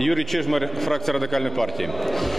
Юрій Чижмар, фракція радикальної партії.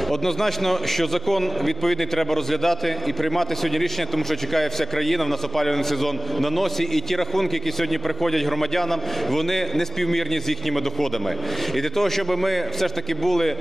Однозначно, що закон відповідний треба розглядати і приймати сьогодні рішення, тому що чекає вся країна. В нас опалювальний сезон на носі, і ті рахунки, які сьогодні приходять громадянам, вони не співмірні з їхніми доходами. І для того, щоб ми все ж таки були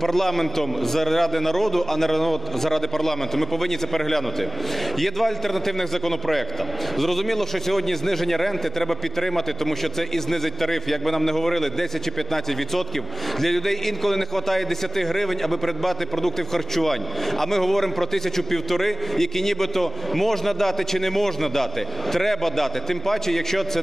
парламентом заради народу, а не народ заради парламенту, ми повинні це переглянути. Є два альтернативних законопроекти. Зрозуміло, що сьогодні зниження ренти треба підтримати, тому що це і знизить тариф, як би нам не говорили, 10 чи 15 відсотків. Для людей інколи не вистачає 10 гривень, аби придбати продукти в харчувань. А ми говоримо про тисячу півтори, які нібито можна дати чи не можна дати. Треба дати, тим паче, якщо це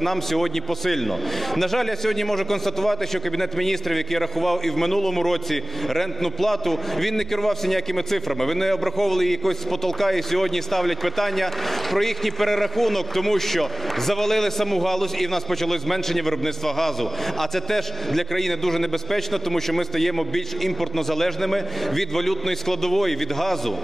нам сьогодні посильно. На жаль, я сьогодні можу констатувати, що кабінет міністрів, який рахував і в минулому році рентну плату, він не керувався ніякими цифрами. Вони обраховували якось з потолка і сьогодні ставлять питання про їхній перерахунок, тому що завалили саму галузь і в нас почалось зменшення виробництва газу. А це теж для країни дуже небезпечно, тому що ми стаємо більш імпортно залежними від валютної складової, від газу.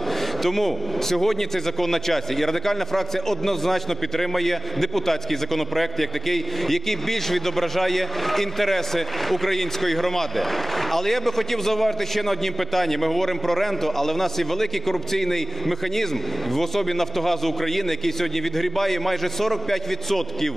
Тому сьогодні цей закон на часі, і радикальна фракція однозначно підтримує депутатський законопроект як такий, який більш відображає інтереси української громади. Але я би хотів зауважити ще на однім питанні. Ми говоримо про ренту, але в нас є великий корупційний механізм в особі Нафтогазу України, який сьогодні відгрібає майже 45%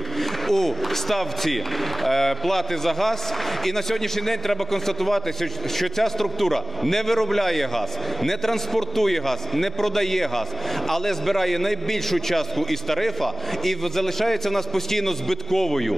у ставці е, плати за газ. І на сьогоднішній день треба констатувати, що- що ця структура не виробляє газ, не транспортує газ, не продає газ, але збирає найбільшу частку із тарифа і залишається в нас постійно збитковою.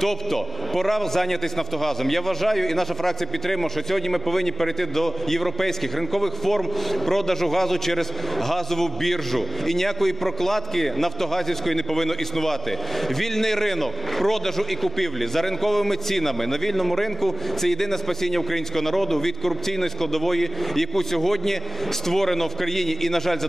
Тобто пора зайнятися Нафтогазом. Я вважаю, і наша фракція підтримує, що сьогодні ми повинні перейти до європейських ринкових форм продажу газу через газову біржу. І ніякої прокладки нафтогазівської не повинно існувати. Вільний ринок продажу і купівлі за ринковими цінами на вільному ринку це єдине спасіння українського народу від корупційної складової, яку сьогодні створено в країні. І, на жаль, за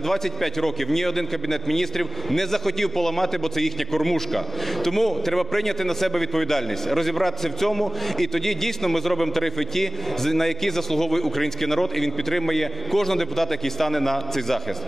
25 років ні один кабінет міністрів не захотів поламати, бо це їхня кормушка. Тому треба прийняти на себе відповідальність, розібратися в цьому, і тоді дійсно ми зробимо тарифи ті, на які заслуговує український народ, і він підтримує кожного депутата, який стане на цей захист.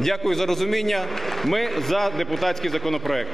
Дякую за розуміння. Ми за депутатський законопроект.